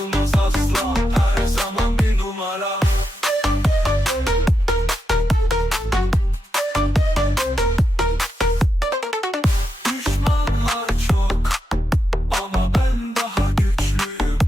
Asla her zaman bir numara. Düşmanlar çok ama ben daha güçlüyüm.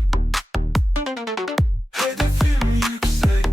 Hedefim yüksek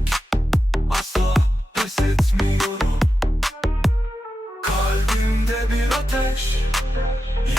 asla pes etmiyorum. Kalbimde bir ateş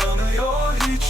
yanıyor hiç.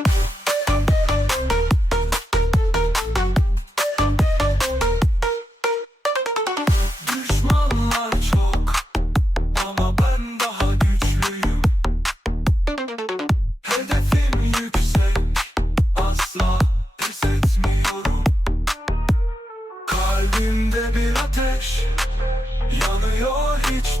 bitch